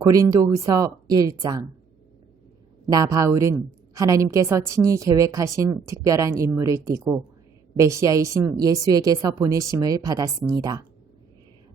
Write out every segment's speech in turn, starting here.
고린도후서 1장 나 바울은 하나님께서 친히 계획하신 특별한 임무를 띠고 메시아이신 예수에게서 보내심을 받았습니다.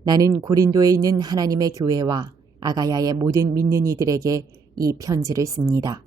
나는 고린도에 있는 하나님의 교회와 아가야의 모든 믿는 이들에게 이 편지를 씁니다.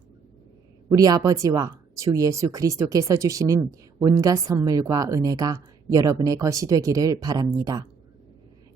우리 아버지와 주 예수 그리스도께서 주시는 온갖 선물과 은혜가 여러분의 것이 되기를 바랍니다.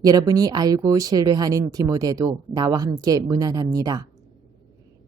여러분이 알고 신뢰하는 디모데도 나와 함께 문안합니다.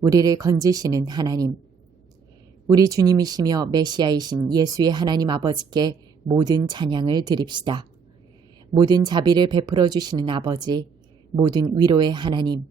우리를 건지시는 하나님, 우리 주님이시며 메시아이신 예수의 하나님 아버지께 모든 찬양을 드립시다. 모든 자비를 베풀어 주시는 아버지, 모든 위로의 하나님,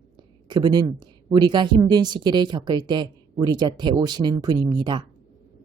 그분은 우리가 힘든 시기를 겪을 때 우리 곁에 오시는 분입니다.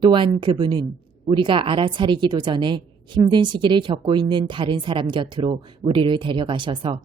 또한 그분은 우리가 알아차리기도 전에 힘든 시기를 겪고 있는 다른 사람 곁으로 우리를 데려가셔서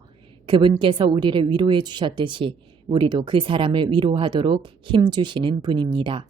그분께서 우리를 위로해 주셨듯이 우리도 그 사람을 위로하도록 힘 주시는 분입니다.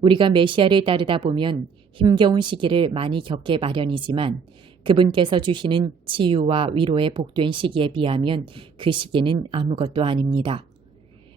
우리가 메시아를 따르다 보면 힘겨운 시기를 많이 겪게 마련이지만 그분께서 주시는 치유와 위로의 복된 시기에 비하면 그 시기는 아무것도 아닙니다.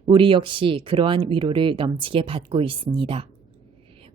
우리 역시 그러한 위로를 넘치게 받고 있습니다.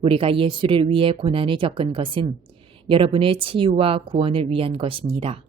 우리가 예수를 위해 고난을 겪은 것은 여러분의 치유와 구원을 위한 것입니다.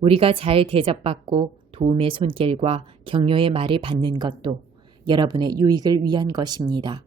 우리가 잘 대접받고 도움의 손길과 격려의 말을 받는 것도 여러분의 유익을 위한 것입니다.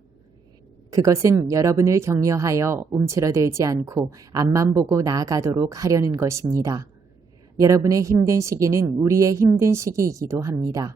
그것은 여러분을 격려하여 움츠러들지 않고 앞만 보고 나아가도록 하려는 것입니다. 여러분의 힘든 시기는 우리의 힘든 시기이기도 합니다.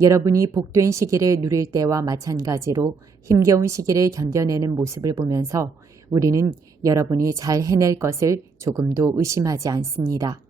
여러분이 복된 시기를 누릴 때와 마찬가지로 힘겨운 시기를 견뎌내는 모습을 보면서 우리는 여러분이 잘 해낼 것을 조금도 의심하지 않습니다.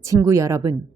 친구 여러분,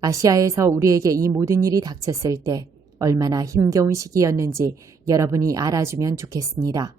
아시아에서 우리에게 이 모든 일이 닥쳤을 때 얼마나 힘겨운 시기였는지 여러분이 알아주면 좋겠습니다.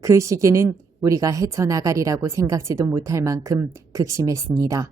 그 시기는 우리가 헤쳐나가리라고 생각지도 못할 만큼 극심했습니다.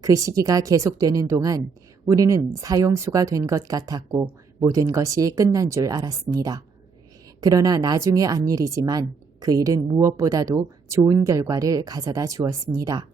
그 시기가 계속되는 동안 우리는 사용수가 된 것 같았고 모든 것이 끝난 줄 알았습니다. 그러나 나중에 안 일이지만 그 일은 무엇보다도 좋은 결과를 가져다 주었습니다.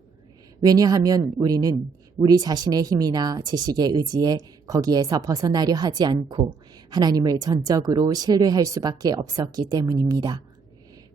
왜냐하면 우리는 우리 자신의 힘이나 지식의 의지에 거기에서 벗어나려 하지 않고 하나님을 전적으로 신뢰할 수밖에 없었기 때문입니다.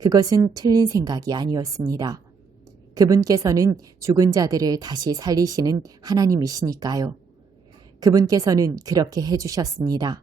그것은 틀린 생각이 아니었습니다. 그분께서는 죽은 자들을 다시 살리시는 하나님이시니까요. 그분께서는 그렇게 해주셨습니다.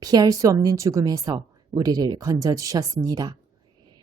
피할 수 없는 죽음에서 우리를 건져주셨습니다.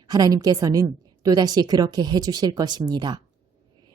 하나님께서는 또다시 그렇게 해주실 것입니다.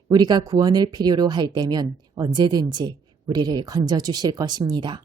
우리가 구원을 필요로 할 때면 언제든지 우리를 건져주실 것입니다.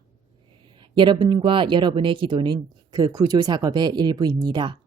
여러분과 여러분의 기도는 그 구조 작업의 일부입니다.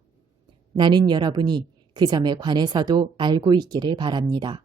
나는 여러분이 그 점에 관해서도 알고 있기를 바랍니다.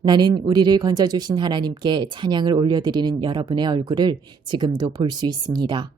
나는 우리를 건져주신 하나님께 찬양을 올려드리는 여러분의 얼굴을 지금도 볼 수 있습니다.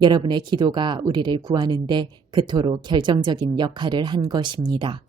여러분의 기도가 우리를 구하는데 그토록 결정적인 역할을 한 것입니다.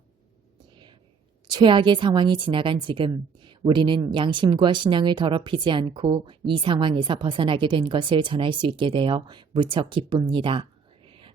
최악의 상황이 지나간 지금 우리는 양심과 신앙을 더럽히지 않고 이 상황에서 벗어나게 된 것을 전할 수 있게 되어 무척 기쁩니다.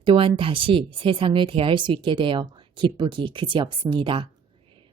또한 다시 세상을 대할 수 있게 되어 기쁘기 그지없습니다.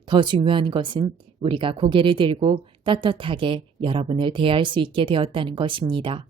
더 중요한 것은 우리가 고개를 들고 떳떳하게 여러분을 대할 수 있게 되었다는 것입니다.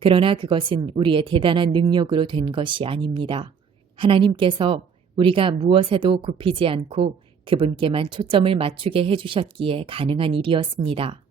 그러나 그것은 우리의 대단한 능력으로 된 것이 아닙니다. 하나님께서 우리가 무엇에도 굽히지 않고 그분께만 초점을 맞추게 해주셨기에 가능한 일이었습니다.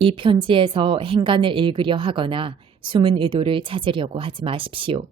이 편지에서 행간을 읽으려 하거나 숨은 의도를 찾으려고 하지 마십시오.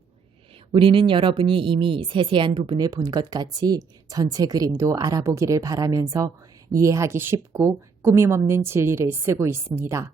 우리는 여러분이 이미 세세한 부분을 본 것 같이 전체 그림도 알아보기를 바라면서 이해하기 쉽고 꾸밈 없는 진리를 쓰고 있습니다.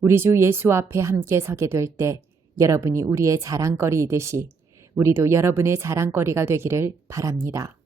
우리 주 예수 앞에 함께 서게 될 때 여러분이 우리의 자랑거리이듯이 우리도 여러분의 자랑거리가 되기를 바랍니다.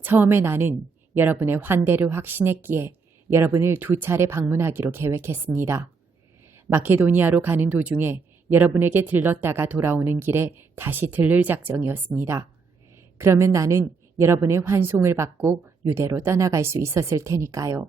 처음에 나는 여러분의 환대를 확신했기에 여러분을 두 차례 방문하기로 계획했습니다. 마케도니아로 가는 도중에 여러분에게 들렀다가 돌아오는 길에 다시 들를 작정이었습니다. 그러면 나는 여러분의 환송을 받고 유대로 떠나갈 수 있었을 테니까요.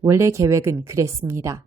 원래 계획은 그랬습니다.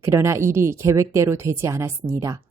그러나 일이 계획대로 되지 않았습니다.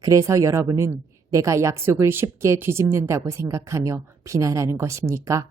그래서 여러분은 내가 약속을 쉽게 뒤집는다고 생각하며 비난하는 것입니까?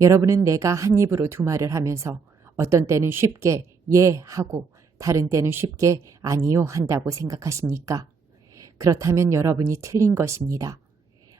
여러분은 내가 한 입으로 두 말을 하면서 어떤 때는 쉽게 예 하고 다른 때는 쉽게 아니요 한다고 생각하십니까? 그렇다면 여러분이 틀린 것입니다.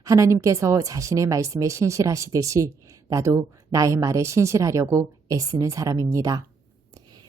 하나님께서 자신의 말씀에 신실하시듯이 나도 나의 말에 신실하려고 애쓰는 사람입니다.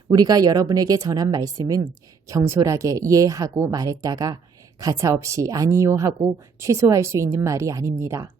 우리가 여러분에게 전한 말씀은 경솔하게 이해하고 말했다가 가차없이 아니요 하고 취소할 수 있는 말이 아닙니다.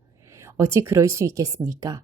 어찌 그럴 수 있겠습니까?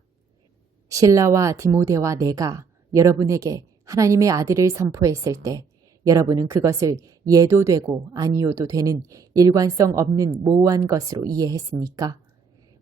신라와 디모데와 내가 여러분에게 하나님의 아들을 선포했을 때 여러분은 그것을 예도 되고 아니요도 되는 일관성 없는 모호한 것으로 이해했습니까?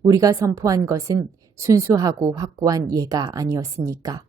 우리가 선포한 것은 순수하고 확고한 예가 아니었습니까?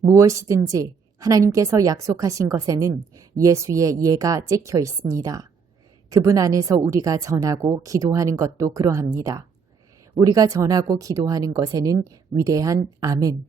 무엇이든지 하나님께서 약속하신 것에는 예수의 예가 찍혀 있습니다. 그분 안에서 우리가 전하고 기도하는 것도 그러합니다. 우리가 전하고 기도하는 것에는 위대한 아멘,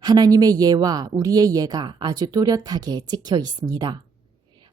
하나님의 예와 우리의 예가 아주 또렷하게 찍혀 있습니다.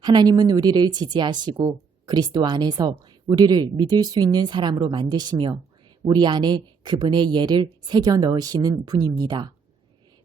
하나님은 우리를 지지하시고 그리스도 안에서 우리를 믿을 수 있는 사람으로 만드시며 우리 안에 그분의 예를 새겨 넣으시는 분입니다.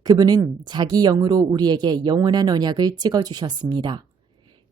그분은 자기 영으로 우리에게 영원한 언약을 찍어 주셨습니다.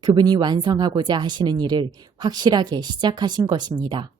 그분이 완성하고자 하시는 일을 확실하게 시작하신 것입니다.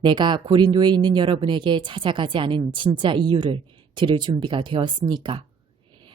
내가 고린도에 있는 여러분에게 찾아가지 않은 진짜 이유를 들을 준비가 되었습니까?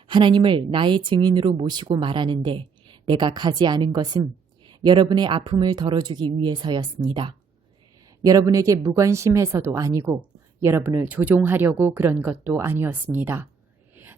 하나님을 나의 증인으로 모시고 말하는데 내가 가지 않은 것은 여러분의 아픔을 덜어주기 위해서였습니다. 여러분에게 무관심해서도 아니고 여러분을 조종하려고 그런 것도 아니었습니다.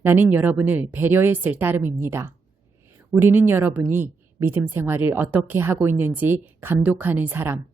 나는 여러분을 배려했을 따름입니다. 우리는 여러분이 믿음 생활을 어떻게 하고 있는지 감독하는 사람,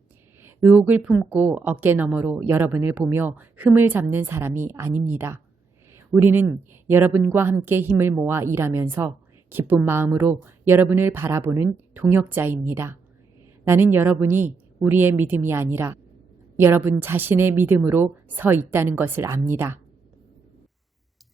의혹을 품고 어깨 너머로 여러분을 보며 흠을 잡는 사람이 아닙니다. 우리는 여러분과 함께 힘을 모아 일하면서 기쁜 마음으로 여러분을 바라보는 동역자입니다. 나는 여러분이 우리의 믿음이 아니라 여러분 자신의 믿음으로 서 있다는 것을 압니다.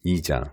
2장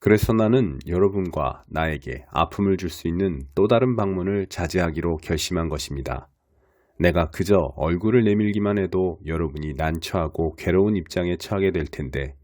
그래서 나는 여러분과 나에게 아픔을 줄 수 있는 또 다른 방문을 자제하기로 결심한 것입니다. 내가 그저 얼굴을 내밀기만 해도 여러분이 난처하고 괴로운 입장에 처하게 될 텐데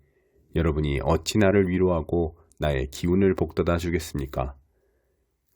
여러분이 어찌 나를 위로하고 나의 기운을 복돋아 주겠습니까?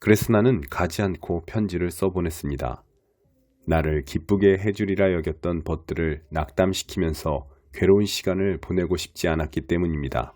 그래서 나는 가지 않고 편지를 써 보냈습니다. 나를 기쁘게 해주리라 여겼던 벗들을 낙담시키면서 괴로운 시간을 보내고 싶지 않았기 때문입니다.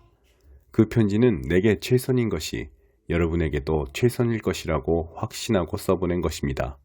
그 편지는 내게 최선인 것이 여러분에게도 최선일 것이라고 확신하고 써보낸 것입니다.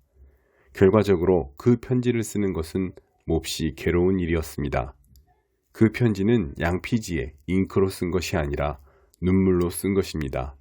결과적으로 그 편지를 쓰는 것은 몹시 괴로운 일이었습니다. 그 편지는 양피지에 잉크로 쓴 것이 아니라 눈물로 쓴 것입니다.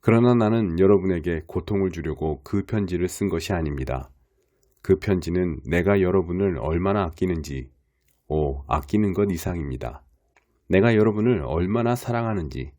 그러나 나는 여러분에게 고통을 주려고 그 편지를 쓴 것이 아닙니다. 그 편지는 내가 여러분을 얼마나 아끼는지, 오, 아끼는 것 이상입니다. 내가 여러분을 얼마나 사랑하는지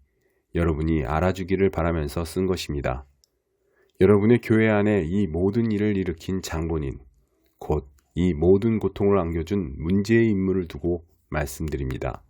여러분이 알아주기를 바라면서 쓴 것입니다. 여러분의 교회 안에 이 모든 일을 일으킨 장본인, 곧 이 모든 고통을 안겨준 문제의 인물을 두고 말씀드립니다.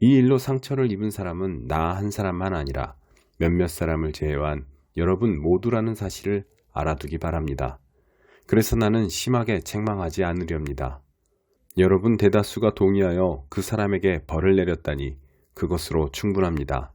이 일로 상처를 입은 사람은 나 한 사람만 아니라 몇몇 사람을 제외한 여러분 모두라는 사실을 알아두기 바랍니다. 그래서 나는 심하게 책망하지 않으렵니다. 여러분 대다수가 동의하여 그 사람에게 벌을 내렸다니 그것으로 충분합니다.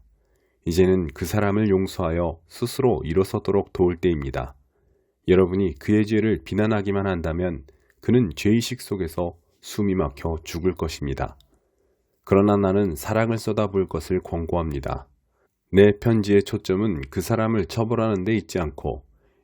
이제는 그 사람을 용서하여 스스로 일어서도록 도울 때입니다. 여러분이 그의 죄를 비난하기만 한다면 그는 죄의식 속에서 숨이 막혀 죽을 것입니다. 그러나 나는 사랑을 쏟아부을 것을 권고합니다. 내 편지의 초점은 그 사람을 처벌하는 데 있지 않고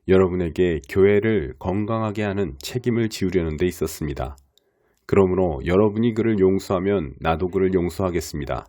여러분에게 교회를 건강하게 하는 책임을 지우려는 데 있었습니다. 그러므로 여러분이 그를 용서하면 나도 그를 용서하겠습니다.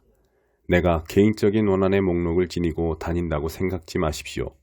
내가 개인적인 원한의 목록을 지니고 다닌다고 생각지 마십시오.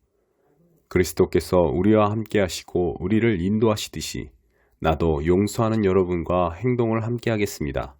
그리스도께서 우리와 함께 하시고 우리를 인도하시듯이 나도 용서하는 여러분과 행동을 함께 하겠습니다.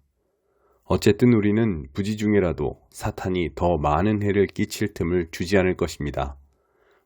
어쨌든 우리는 부지 중에라도 사탄이 더 많은 해를 끼칠 틈을 주지 않을 것입니다.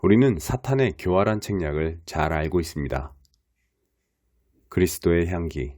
우리는 사탄의 교활한 책략을 잘 알고 있습니다. 그리스도의 향기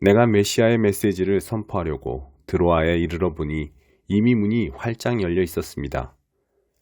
내가 메시아의 메시지를 선포하려고 드로아에 이르러 보니 이미 문이 활짝 열려 있었습니다.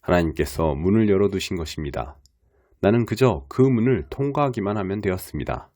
하나님께서 문을 열어두신 것입니다. 나는 그저 그 문을 통과하기만 하면 되었습니다.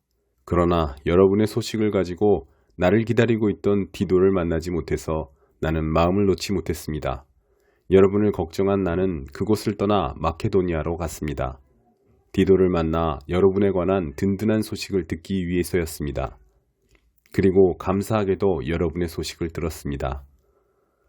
그러나 여러분의 소식을 가지고 나를 기다리고 있던 디도를 만나지 못해서 나는 마음을 놓지 못했습니다. 여러분을 걱정한 나는 그곳을 떠나 마케도니아로 갔습니다. 디도를 만나 여러분에 관한 든든한 소식을 듣기 위해서였습니다. 그리고 감사하게도 여러분의 소식을 들었습니다.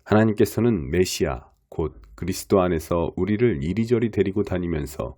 하나님께서는 메시아, 곧 그리스도 안에서 우리를 이리저리 데리고 다니면서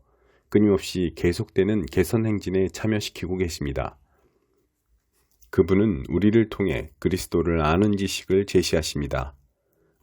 끊임없이 계속되는 개선 행진에 참여시키고 계십니다. 그분은 우리를 통해 그리스도를 아는 지식을 제시하십니다.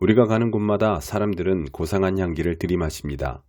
우리가 가는 곳마다 사람들은 고상한 향기를 들이마십니다.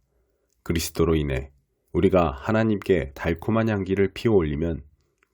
그리스도로 인해 우리가 하나님께 달콤한 향기를 피워 올리면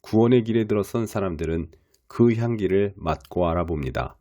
구원의 길에 들어선 사람들은 그 향기를 맡고 알아봅니다.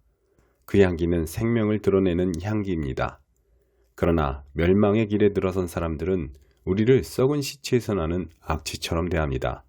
그 향기는 생명을 드러내는 향기입니다. 그러나 멸망의 길에 들어선 사람들은 우리를 썩은 시체에서 나는 악취처럼 대합니다.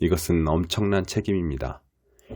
이것은 엄청난 책임입니다.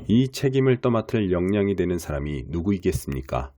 이 책임을 떠맡을 역량이 되는 사람이 누구이겠습니까?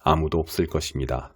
아무도 없을 것입니다.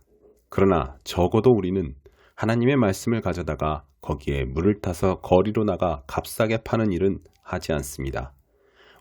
그러나 적어도 우리는 하나님의 말씀을 가져다가 거기에 물을 타서 거리로 나가 값싸게 파는 일은 하지 않습니다.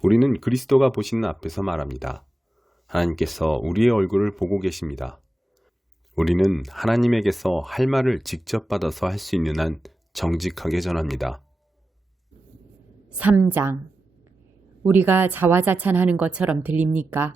우리는 그리스도가 보시는 앞에서 말합니다. 하나님께서 우리의 얼굴을 보고 계십니다. 우리는 하나님에게서 할 말을 직접 받아서 할 수 있는 한 정직하게 전합니다. 3장 우리가 자화자찬하는 것처럼 들립니까?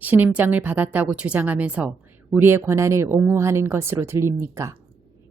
신임장을 받았다고 주장하면서 우리의 권한을 옹호하는 것으로 들립니까?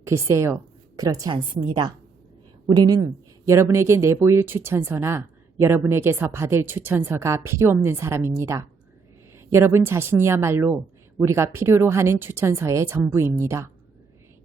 글쎄요, 그렇지 않습니다. 우리는 여러분에게 내보일 추천서나 여러분에게서 받을 추천서가 필요 없는 사람입니다. 여러분 자신이야말로 우리가 필요로 하는 추천서의 전부입니다.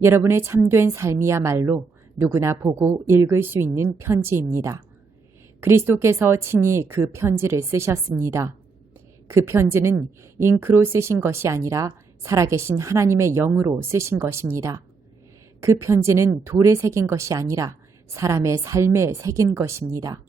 여러분의 참된 삶이야말로 누구나 보고 읽을 수 있는 편지입니다. 그리스도께서 친히 그 편지를 쓰셨습니다. 그 편지는 잉크로 쓰신 것이 아니라 살아계신 하나님의 영으로 쓰신 것입니다. 그 편지는 돌에 새긴 것이 아니라 사람의 삶에 새긴 것입니다.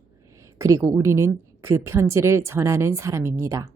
그리고 우리는 그 편지를 전하는 사람입니다.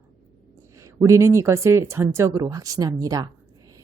우리는 이것을 전적으로 확신합니다.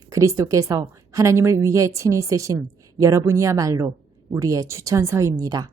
그리스도께서 하나님을 위해 친히 쓰신 여러분이야말로 우리의 추천서입니다.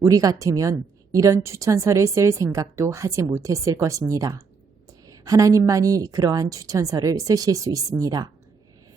우리 같으면 이런 추천서를 쓸 생각도 하지 못했을 것입니다. 하나님만이 그러한 추천서를 쓰실 수 있습니다.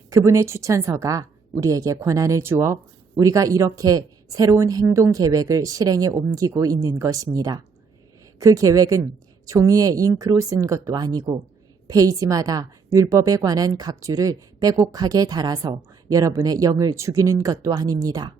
그분의 추천서가 우리에게 권한을 주어 우리가 이렇게 새로운 행동 계획을 실행에 옮기고 있는 것입니다. 그 계획은 종이에 잉크로 쓴 것도 아니고 페이지마다 율법에 관한 각주를 빼곡하게 달아서 여러분의 영을 죽이는 것도 아닙니다.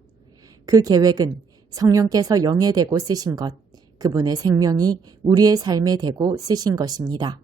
그 계획은 성령께서 영에 대고 쓰신 것, 그분의 생명이 우리의 삶에 대고 쓰신 것입니다.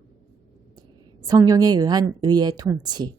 성령에 의한 의의 통치.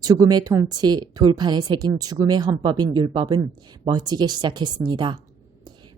죽음의 통치, 돌판에 새긴 죽음의 헌법인 율법은 멋지게 시작했습니다.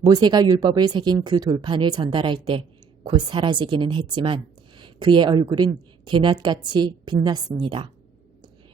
모세가 율법을 새긴 그 돌판을 전달할 때 곧 사라지기는 했지만 그의 얼굴은 대낮같이 빛났습니다.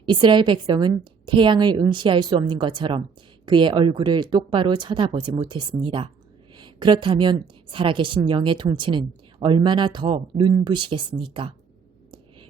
이스라엘 백성은 태양을 응시할 수 없는 것처럼 그의 얼굴을 똑바로 쳐다보지 못했습니다. 그렇다면 살아계신 영의 통치는 얼마나 더 눈부시겠습니까?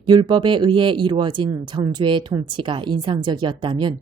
율법에 의해 이루어진 정죄의 통치가 인상적이었다면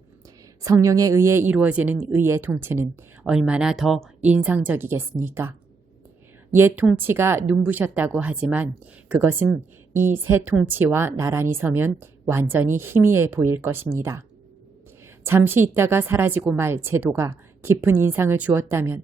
성령에 의해 이루어지는 의의 통치는 얼마나 더 인상적이겠습니까? 옛 통치가 눈부셨다고 하지만 그것은 이 새 통치와 나란히 서면 완전히 희미해 보일 것입니다. 잠시 있다가 사라지고 말 제도가 깊은 인상을 주었다면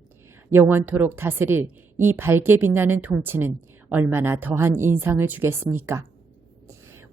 영원토록 다스릴 이 밝게 빛나는 통치는 얼마나 더한 인상을 주겠습니까?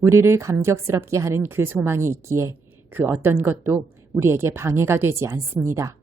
우리를 감격스럽게 하는 그 소망이 있기에 그 어떤 것도 우리에게 방해가 되지 않습니다.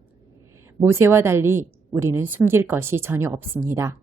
모세와 달리 우리는 숨길 것이 전혀 없습니다.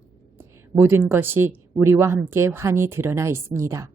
모든 것이 우리와 함께 환히 드러나 있습니다.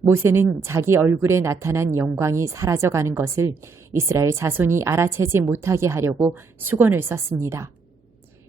모세는 자기 얼굴에 나타난 영광이 사라져가는 것을 이스라엘 자손이 알아채지 못하게 하려고 수건을 썼습니다.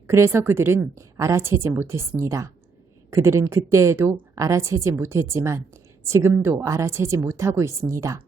그래서 그들은 알아채지 못했습니다. 그들은 그때에도 알아채지 못했지만 지금도 알아채지 못하고 있습니다.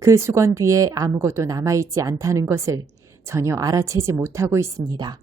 그 수건 뒤에 아무것도 남아있지 않다는 것을 전혀 알아채지 못하고 있습니다.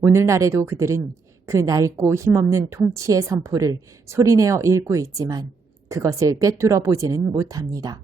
오늘날에도 그들은 그 낡고 힘없는 통치의 선포를 소리내어 읽고 있지만 그것을 꿰뚫어 보지는 못합니다.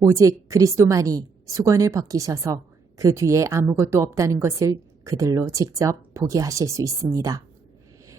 오직 그리스도만이 수건을 벗기셔서 그 뒤에 아무것도 없다는 것을 그들로 직접 보게 하실 수 있습니다.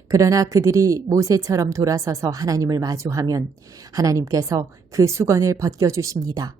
그러나 그들이 모세처럼 돌아서서 하나님을 마주하면 하나님께서 그 수건을 벗겨주십니다.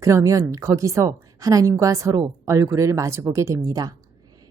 그러면 거기서 하나님과 서로 얼굴을 마주보게 됩니다.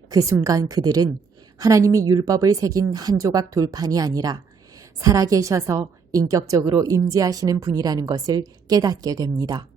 그 순간 그들은 하나님이 율법을 새긴 한 조각 돌판이 아니라 살아계셔서 인격적으로 임재하시는 분이라는 것을 깨닫게 됩니다.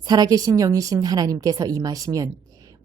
살아계신 영이신 하나님께서 임하시면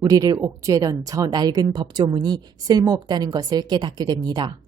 우리를 옥죄던 저 낡은 법조문이 쓸모없다는 것을 깨닫게 됩니다.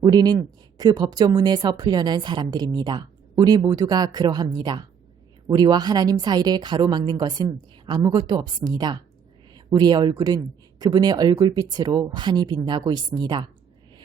우리는 그 법조문에서 풀려난 사람들입니다. 우리 모두가 그러합니다. 우리와 하나님 사이를 가로막는 것은 아무것도 없습니다. 우리의 얼굴은 그분의 얼굴빛으로 환히 빛나고 있습니다.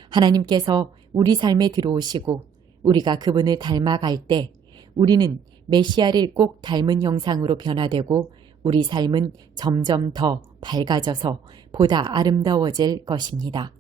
하나님께서 우리 삶에 들어오시고 우리가 그분을 닮아갈 때 우리는 메시아를 꼭 닮은 형상으로 변화되고 우리 삶은 점점 더 밝아져서 보다 아름다워질 것입니다.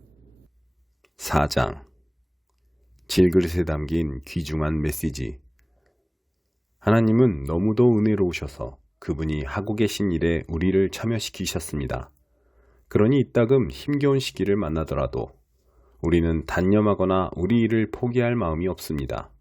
4장 질그릇에 담긴 귀중한 메시지 하나님은 너무도 은혜로우셔서 그분이 하고 계신 일에 우리를 참여시키셨습니다. 그러니 이따금 힘겨운 시기를 만나더라도 우리는 단념하거나 우리 일을 포기할 마음이 없습니다.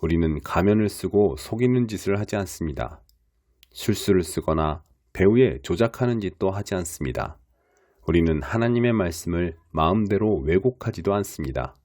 우리는 가면을 쓰고 속이는 짓을 하지 않습니다. 술수를 쓰거나 배우에 조작하는 짓도 하지 않습니다. 우리는 하나님의 말씀을 마음대로 왜곡하지도 않습니다.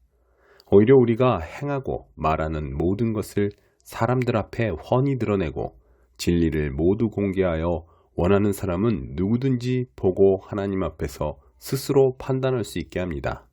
오히려 우리가 행하고 말하는 모든 것을 사람들 앞에 훤히 드러내고 진리를 모두 공개하여 원하는 사람은 누구든지 보고 하나님 앞에서 스스로 판단할 수 있게 합니다.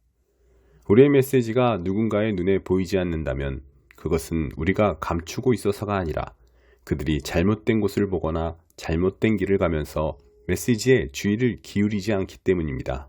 우리의 메시지가 누군가의 눈에 보이지 않는다면 그것은 우리가 감추고 있어서가 아니라 그들이 잘못된 곳을 보거나 잘못된 길을 가면서 메시지에 주의를 기울이지 않기 때문입니다.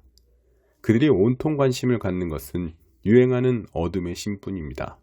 그들이 온통 관심을 갖는 것은 유행하는 어둠의 신뿐입니다.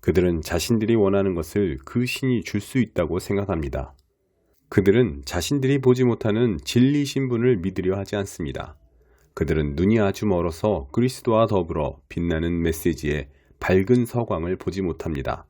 그들은 자신들이 원하는 것을 그 신이 줄 수 있다고 생각합니다. 그들은 자신들이 보지 못하는 진리 신분을 믿으려 하지 않습니다. 그들은 눈이 아주 멀어서 그리스도와 더불어 빛나는 메시지의 밝은 서광을 보지 못합니다.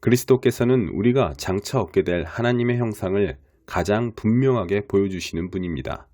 그리스도께서는 우리가 장차 얻게 될 하나님의 형상을 가장 분명하게 보여주시는 분입니다.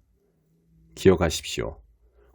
기억하십시오.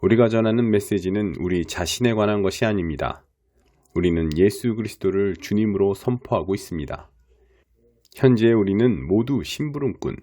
우리가 전하는 메시지는 우리 자신에 관한 것이 아닙니다. 우리는 예수 그리스도를 주님으로 선포하고 있습니다. 현재 우리는 모두 심부름꾼,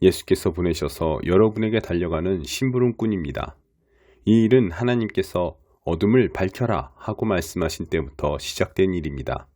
예수께서 보내셔서 여러분에게 달려가는 심부름꾼입니다. 이 일은 하나님께서 어둠을 밝혀라 하고 말씀하신 때부터 시작된 일입니다.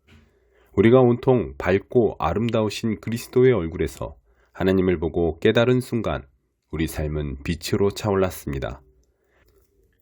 우리가 온통 밝고 아름다우신 그리스도의 얼굴에서 하나님을 보고 깨달은 순간 우리 삶은 빛으로 차올랐습니다.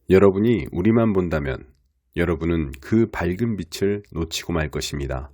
여러분이 우리만 본다면 여러분은 그 밝은 빛을 놓치고 말 것입니다.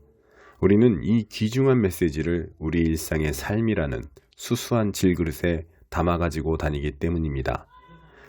우리는 이 귀중한 메시지를 우리 일상의 삶이라는 수수한 질그릇에 담아가지고 다니기 때문입니다.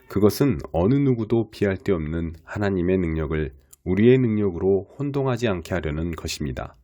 그것은 어느 누구도 피할 데 없는 하나님의 능력을 우리의 능력으로 혼동하지 않게 하려는 것입니다.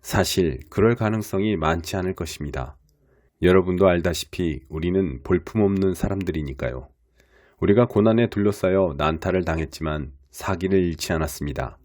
사실 그럴 가능성이 많지 않을 것입니다. 여러분도 알다시피 우리는 볼품없는 사람들이니까요. 우리가 고난에 둘러싸여 난타를 당했지만 사기를 잃지 않았습니다.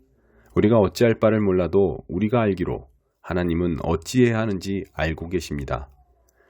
우리가 어찌할 바를 몰라도 우리가 알기로 하나님은 어찌해야 하는지 알고 계십니다.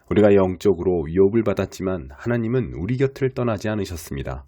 우리가 영적으로 위협을 받았지만 하나님은 우리 곁을 떠나지 않으셨습니다.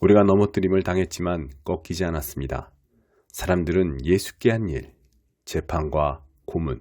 우리가 넘어뜨림을 당했지만 꺾이지 않았습니다. 사람들은 예수께 한 일, 재판과 고문,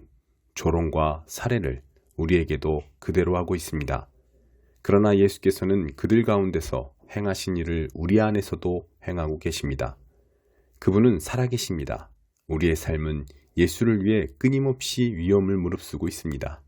조롱과 살해를 우리에게도 그대로 하고 있습니다. 그러나 예수께서는 그들 가운데서 행하신 일을 우리 안에서도 행하고 계십니다. 그분은 살아계십니다. 우리의 삶은 예수를 위해 끊임없이 위험을 무릅쓰고 있습니다.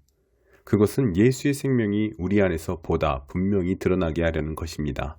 그것은 예수의 생명이 우리 안에서 보다 분명히 드러나게 하려는 것입니다.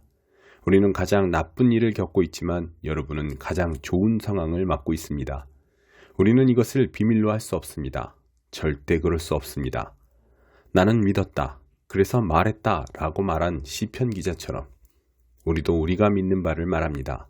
우리는 가장 나쁜 일을 겪고 있지만 여러분은 가장 좋은 상황을 맞고 있습니다. 우리는 이것을 비밀로 할 수 없습니다. 절대 그럴 수 없습니다. 나는 믿었다. 그래서 말했다. 라고 말한 시편 기자처럼 우리도 우리가 믿는 바를 말합니다.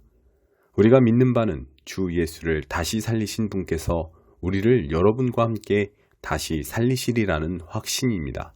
우리가 믿는 바는 주 예수를 다시 살리신 분께서 우리를 여러분과 함께 다시 살리시리라는 확신입니다.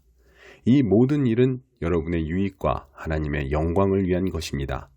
이 모든 일은 여러분의 유익과 하나님의 영광을 위한 것입니다.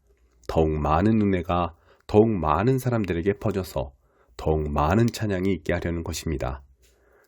더욱 많은 은혜가 더욱 많은 사람들에게 퍼져서 더욱 많은 찬양이 있게 하려는 것입니다.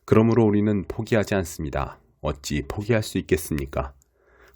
그러므로 우리는 포기하지 않습니다. 어찌 포기할 수 있겠습니까?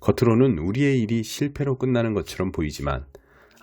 겉으로는 우리의 일이 실패로 끝나는 것처럼 보이지만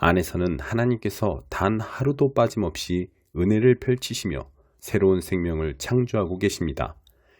안에서는 하나님께서 단 하루도 빠짐없이 은혜를 펼치시며 새로운 생명을 창조하고 계십니다.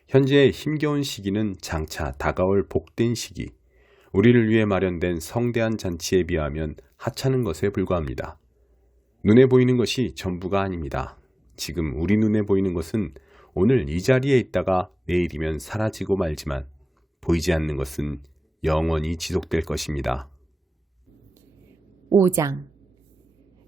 현재의 힘겨운 시기는 장차 다가올 복된 시기, 우리를 위해 마련된 성대한 잔치에 비하면 하찮은 것에 불과합니다. 눈에 보이는 것이 전부가 아닙니다. 지금 우리 눈에 보이는 것은 오늘 이 자리에 있다가 내일이면 사라지고 말지만 보이지 않는 것은 영원히 지속될 것입니다. 5장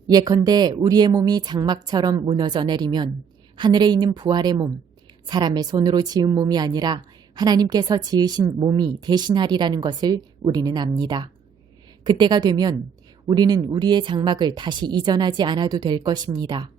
예컨대 우리의 몸이 장막처럼 무너져 내리면 하늘에 있는 부활의 몸, 사람의 손으로 지은 몸이 아니라 하나님께서 지으신 몸이 대신하리라는 것을 우리는 압니다. 그때가 되면 우리는 우리의 장막을 다시 이전하지 않아도 될 것입니다.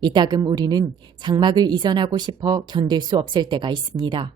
이따금 우리는 장막을 이전하고 싶어 견딜 수 없을 때가 있습니다.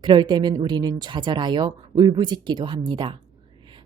그럴 때면 우리는 좌절하여 울부짖기도 합니다.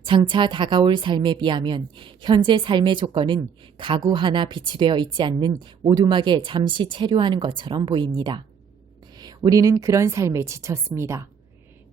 장차 다가올 삶에 비하면 현재 삶의 조건은 가구 하나 비치되어 있지 않는 오두막에 잠시 체류하는 것처럼 보입니다. 우리는 그런 삶에 지쳤습니다.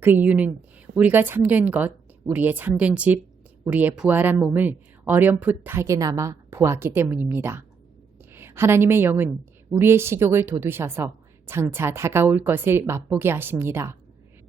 그 이유는 우리가 참된 것, 우리의 참된 집, 우리의 부활한 몸을 어렴풋하게 남아 보았기 때문입니다. 하나님의 영은 우리의 식욕을 돋우셔서 장차 다가올 것을 맛보게 하십니다.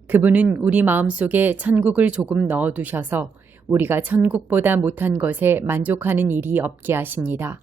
그분은 우리 마음속에 천국을 조금 넣어두셔서 우리가 천국보다 못한 것에 만족하는 일이 없게 하십니다.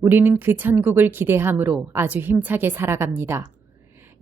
우리는 그 천국을 기대함으로 아주 힘차게 살아갑니다.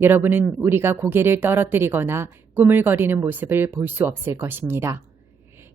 여러분은 우리가 고개를 떨어뜨리거나 꾸물거리는 모습을 볼 수 없을 것입니다.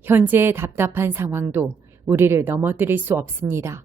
현재의 답답한 상황도 우리를 넘어뜨릴 수 없습니다.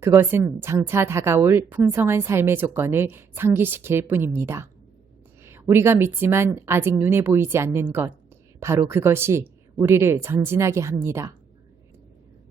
그것은 장차 다가올 풍성한 삶의 조건을 상기시킬 뿐입니다. 우리가 믿지만 아직 눈에 보이지 않는 것, 바로 그것이 우리를 전진하게 합니다.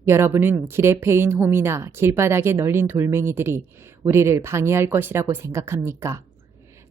여러분은 길에 패인 홈이나 길바닥에 널린 돌멩이들이 우리를 방해할 것이라고 생각합니까?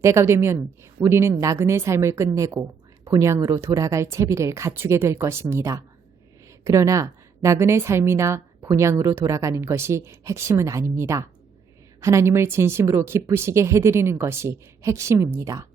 때가 되면 우리는 나그네 삶을 끝내고 본향으로 돌아갈 채비를 갖추게 될 것입니다. 그러나 나그네 삶이나 본향으로 돌아가는 것이 핵심은 아닙니다. 하나님을 진심으로 기쁘시게 해드리는 것이 핵심입니다.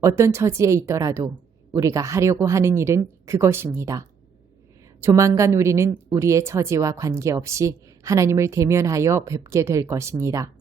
어떤 처지에 있더라도 우리가 하려고 하는 일은 그것입니다. 조만간 우리는 우리의 처지와 관계없이 하나님을 대면하여 뵙게 될 것입니다.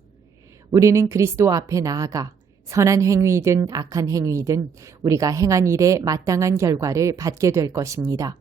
우리는 그리스도 앞에 나아가 선한 행위이든 악한 행위이든 우리가 행한 일에 마땅한 결과를 받게 될 것입니다.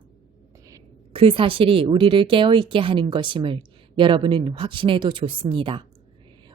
그 사실이 우리를 깨어있게 하는 것임을 여러분은 확신해도 좋습니다.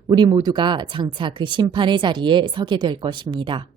우리 모두가 장차 그 심판의 자리에 서게 될 것입니다.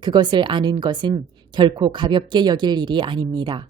그것을 아는 것은 결코 가볍게 여길 일이 아닙니다.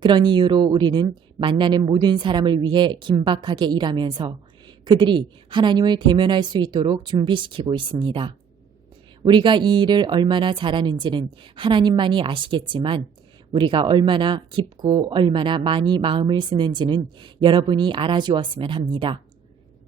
그런 이유로 우리는 만나는 모든 사람을 위해 긴박하게 일하면서 그들이 하나님을 대면할 수 있도록 준비시키고 있습니다. 우리가 이 일을 얼마나 잘하는지는 하나님만이 아시겠지만 우리가 얼마나 깊고 얼마나 많이 마음을 쓰는지는 여러분이 알아주었으면 합니다.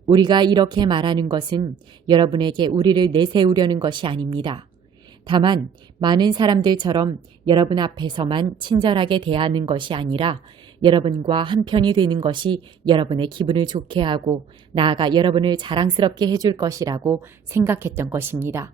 우리가 이렇게 말하는 것은 여러분에게 우리를 내세우려는 것이 아닙니다. 다만 많은 사람들처럼 여러분 앞에서만 친절하게 대하는 것이 아니라 여러분과 한편이 되는 것이 여러분의 기분을 좋게 하고 나아가 여러분을 자랑스럽게 해줄 것이라고 생각했던 것입니다.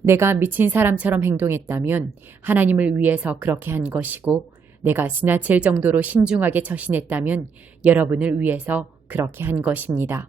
내가 미친 사람처럼 행동했다면 하나님을 위해서 그렇게 한 것이고 내가 지나칠 정도로 신중하게 처신했다면 여러분을 위해서 그렇게 한 것입니다.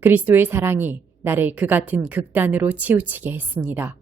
그리스도의 사랑이 나를 그 같은 극단으로 치우치게 했습니다.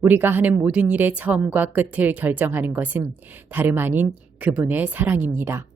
우리가 하는 모든 일의 처음과 끝을 결정하는 것은 다름 아닌 그분의 사랑입니다.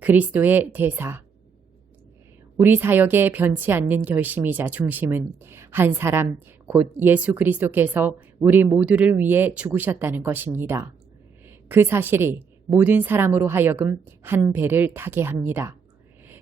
그리스도의 대사 우리 사역의 변치 않는 결심이자 중심은 한 사람 곧 예수 그리스도께서 우리 모두를 위해 죽으셨다는 것입니다. 그 사실이 모든 사람으로 하여금 한 배를 타게 합니다.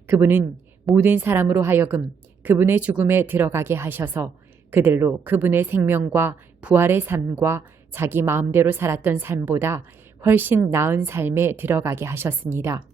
그분은 모든 사람으로 하여금 그분의 죽음에 들어가게 하셔서 그들로 그분의 생명과 부활의 삶과 자기 마음대로 살았던 삶보다 훨씬 나은 삶에 들어가게 하셨습니다.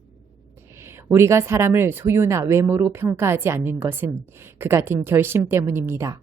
우리가 사람을 소유나 외모로 평가하지 않는 것은 그 같은 결심 때문입니다.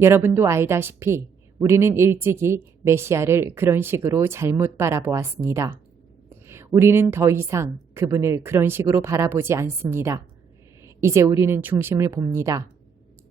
여러분도 알다시피 우리는 일찍이 메시아를 그런 식으로 잘못 바라보았습니다. 우리는 더 이상 그분을 그런 식으로 바라보지 않습니다. 이제 우리는 중심을 봅니다.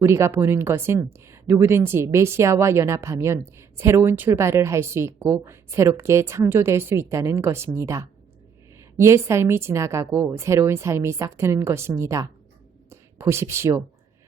우리가 보는 것은 누구든지 메시아와 연합하면 새로운 출발을 할 수 있고 새롭게 창조될 수 있다는 것입니다. 옛 삶이 지나가고 새로운 삶이 싹트는 것입니다. 보십시오.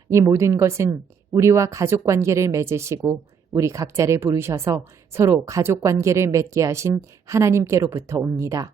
이 모든 것은 우리와 가족 관계를 맺으시고 우리 각자를 부르셔서 서로 가족 관계를 맺게 하신 하나님께로부터 옵니다.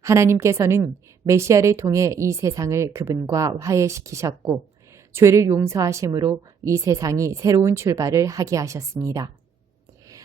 하나님께서는 메시아를 통해 이 세상을 그분과 화해시키셨고 죄를 용서하심으로 이 세상이 새로운 출발을 하게 하셨습니다.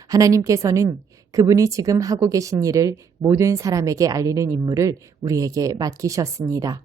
하나님께서는 그분이 지금 하고 계신 일을 모든 사람에게 알리는 임무를 우리에게 맡기셨습니다.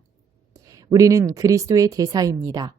우리는 그리스도의 대사입니다.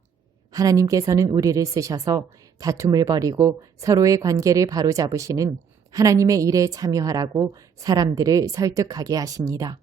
하나님께서는 우리를 쓰셔서 다툼을 벌이고 서로의 관계를 바로잡으시는 하나님의 일에 참여하라고 사람들을 설득하게 하십니다.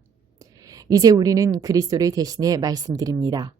이제 우리는 그리스도를 대신해 말씀드립니다.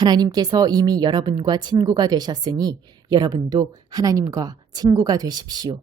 하나님께서 이미 여러분과 친구가 되셨으니 여러분도 하나님과 친구가 되십시오.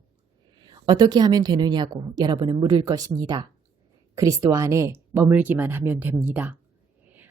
어떻게 하면 되느냐고 여러분은 물을 것입니다. 그리스도 안에 머물기만 하면 됩니다.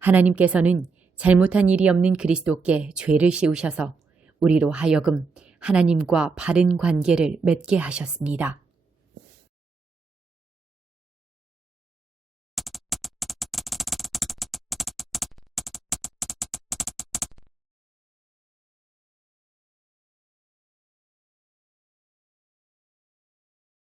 하나님께서는 잘못한 일이 없는 그리스도께 죄를 씌우셔서 우리로 하여금 하나님과 바른 관계를 맺게 하셨습니다.